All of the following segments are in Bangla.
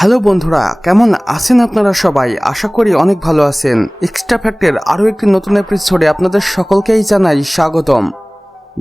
হ্যালো বন্ধুরা, কেমন আছেন আপনারা সবাই? আশা করি অনেক ভালো আছেন। এক্সট্রা ফ্যাক্টের আরও একটি নতুন এপিসোডে আপনাদের সকলকেই জানাই স্বাগতম।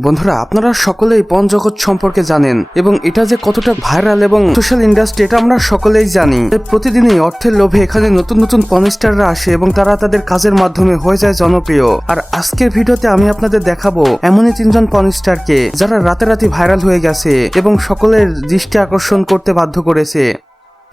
বন্ধুরা, আপনারা সকলেই জগৎ সম্পর্কে জানেন এবং এটা যে কতটা ভাইরাল এবং সোশ্যাল ইন্ডাস্ট্রি এটা আমরা সকলেই জানি। প্রতিদিনই অর্থের লোভে এখানে নতুন নতুন পনস্টাররা আসে এবং তারা তাদের কাজের মাধ্যমে হয়ে যায় জনপ্রিয়। আর আজকের ভিডিওতে আমি আপনাদের দেখাবো এমনই তিনজন পনস্টারকে যারা রাতারাতি ভাইরাল হয়ে গেছে এবং সকলের দৃষ্টি আকর্ষণ করতে বাধ্য করেছে।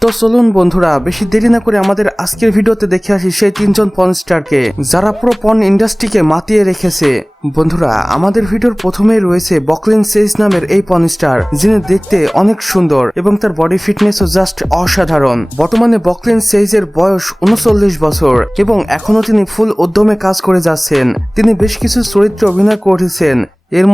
তো চলুন বন্ধুরা, বেশি দেরি না করে আমাদের আজকের ভিডিওতে দেখে আসি সেই তিনজন পর্ন স্টারকে যারা পুরো পর্ন ইন্ডাস্ট্রিকে মাতিয়ে রেখেছে। বন্ধুরা, আমাদের ভিডিওর প্রথমেই রয়েছে বকলিন সেজ নামের এই পর্ন স্টার যিনি দেখতে অনেক সুন্দর এবং তার বডি ফিটনেসও জাস্ট অসাধারণ। বর্তমানে বকলিন সেজের বয়স উনচল্লিশ বছর এবং এখনও তিনি ফুল উদ্যমে কাজ করে যাচ্ছেন। তিনি বেশ কিছু চরিত্রে অভিনয় করেছেন এর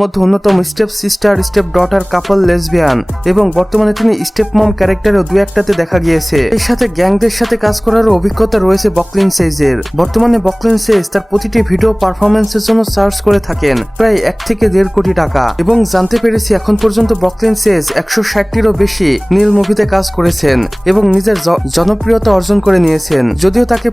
মধ্যে অন্যতম step sister, step daughter couple lesbian এবং বর্তমানে তিনি স্টেপ মম ক্যারেক্টারও দু একটাতে দেখা গিয়েছে। এর সাথে গ্যাংদের সাথে কাজ করার অভিজ্ঞতা রয়েছে বকলিন সেজের। বর্তমানে বকলিন সেজ তার প্রতিটি ভিডিও পারফরমেন্সের জন্য সার্চ করে থাকেন, প্রায় এক থেকে দেড় কোটি টাকা। এবং জানতে পেরেছি এখন পর্যন্ত বকলিন সেজ একশো ষাটটিরও বেশি নীল মুভিতে কাজ করেছেন এবং নিজের জনপ্রিয়তা অর্জন করে নিয়েছেন। যদিও তাকে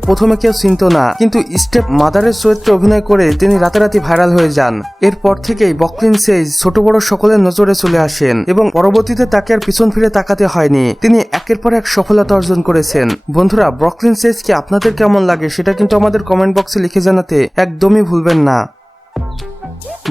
প্রথমে কেউ চিনত না, কিন্তু স্টেপ মাদারের চরিত্রে অভিনয় করে তিনি রাতারাতি ভাইরাল হয়ে যান। এরপর থেকেই বকলিন সেজ ছোট বড় সকলের নজরে চলে আসেন এবং পরবর্তীতে তাকে আর পিছন ফিরে তাকাতে হয়নি। তিনি একের পর এক সফলতা অর্জন করেছেন। বন্ধুরা ব্রকলিন সেজকে আপনাদের কেমন লাগে সেটা কিন্তু আমাদের কমেন্ট বক্সে লিখে জানাতে একদমই ভুলবেন না।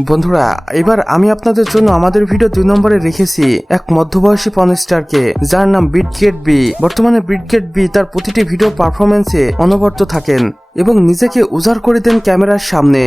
বন্ধুরা, এবার আমি আপনাদের জন্য আমাদের ভিডিও দুই নম্বরে রেখেছি এক মধ্যবয়সী পনস্টারকে যার নাম বিটগেট বি বর্তমানে বিটগেট বি তার প্রতিটি ভিডিও পারফরমেন্সে অনবর্ত থাকেন এবং নিজেকে উজাড় করে দেন ক্যামেরার সামনে।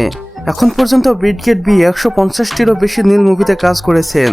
এখন পর্যন্ত ব্রিডগেট বি একশো পঞ্চাশটিরও বেশি নীল মুভিতে কাজ করেছেন।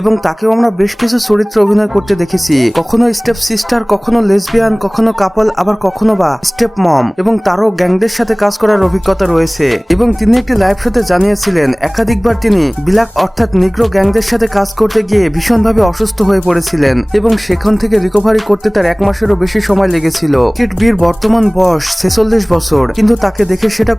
এবং তাকেও আমরা বেশ কিছু চরিত্রে অভিনয় করতে দেখেছি। কখনো স্টেপ সিস্টার, কখনো লেসবিয়ান, কখনো কাপল, আবার কখনো বা স্টেপ মম এবং তারও গ্যাংদের সাথে কাজ করার অভিজ্ঞতা রয়েছে। এবং তিনি একটি লাইভ শোতে জানিয়েছিলেন, একাধিকবার তিনি বিলাক অর্থাৎ নিগ্রো গ্যাংদের সাথে কাজ করতে গিয়ে ভীষণভাবে অসুস্থ হয়ে পড়েছিলেন এবং সেখান থেকে রিকভারি করতে তার এক মাসেরও বেশি সময় লেগেছিল। কিট বির বর্তমান বয়স ছেচল্লিশ বছর, কিন্তু তাকে দেখে সেটা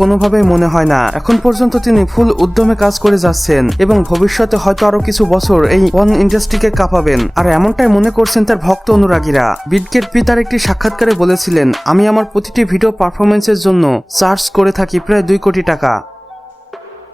কোনোভাবেই মনে হয় না। এখন পর্যন্ত তিনি ফুল উদ্যমে কাজ করে যাচ্ছেন এবং ভবিষ্যতে হয়তো আরও কিছু বছর এই পন ইন্ডাস্ট্রিকে কাঁপাবেন? আর এমনটাই মনে করছেন তার ভক্ত অনুরাগীরা। বিটগেট পিতার একটি সাক্ষাৎকারে বলেছিলেন, আমি আমার প্রতিটি ভিডিও পারফরমেন্সের জন্য চার্জ করে থাকি প্রায় দুই কোটি টাকা।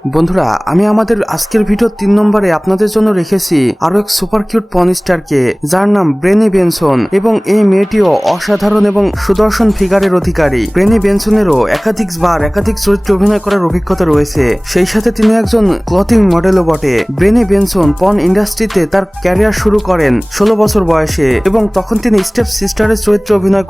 বন্ধুরা, আমি আমাদের আজকের ভিডিও তিন নম্বরে আপনাদের জন্য রেখেছি আরও এক সুপার কিউট পনিস্টারকে যার নাম ব্রেনি বেনসন এবং এই মেয়েটিও অসাধারণ এবং সুদর্শন ফিগারের অধিকারী। ব্রেনি বেনসনেরও একাধিক বার একাধিক চরিত্রে অভিনয় করার অভিজ্ঞতা রয়েছে। সেই সাথে তিনি একজন ক্লথিং মডেলও বটে। ব্রেনি বেনসন পন ইন্ডাস্ট্রিতে তার ক্যারিয়ার শুরু করেন ষোলো বছর বয়সে এবং তখন তিনি স্টেপ সিস্টারের চরিত্রে অভিনয়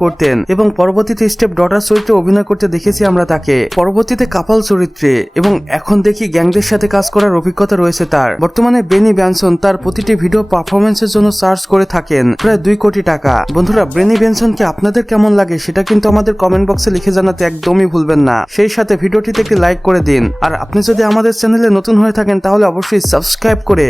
করতেন এবং পরবর্তীতে স্টেপ ডটার চরিত্রে অভিনয় করতে দেখেছি আমরা তাকে। পরবর্তীতে কাপাল চরিত্রে এবং এখন দেখি গ্যাংদের সাথে কাজ করার অভিজ্ঞতা রয়েছে তার? বর্তমানে বেনি ব্যানসন তার প্রতিটি ভিডিও পারফরমেন্সের জন্য সার্চ করে থাকেন, প্রায় দুই কোটি টাকা। বন্ধুরা ব্রেনি বেনসনকে আপনাদের কেমন লাগে সেটা কিন্তু আমাদের কমেন্ট বক্সে লিখে জানাতে একদমই ভুলবেন না। সেই সাথে ভিডিওটিতে একটি লাইক করে দিন। আর আপনি যদি আমাদের চ্যানেলে নতুন হয়ে থাকেন, তাহলে অবশ্যই সাবস্ক্রাইব করে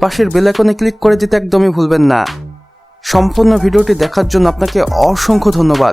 পাশের বেল আইকনে ক্লিক করে দিতে একদমই ভুলবেন না। সম্পূর্ণ ভিডিওটি দেখার জন্য আপনাকে অসংখ্য ধন্যবাদ।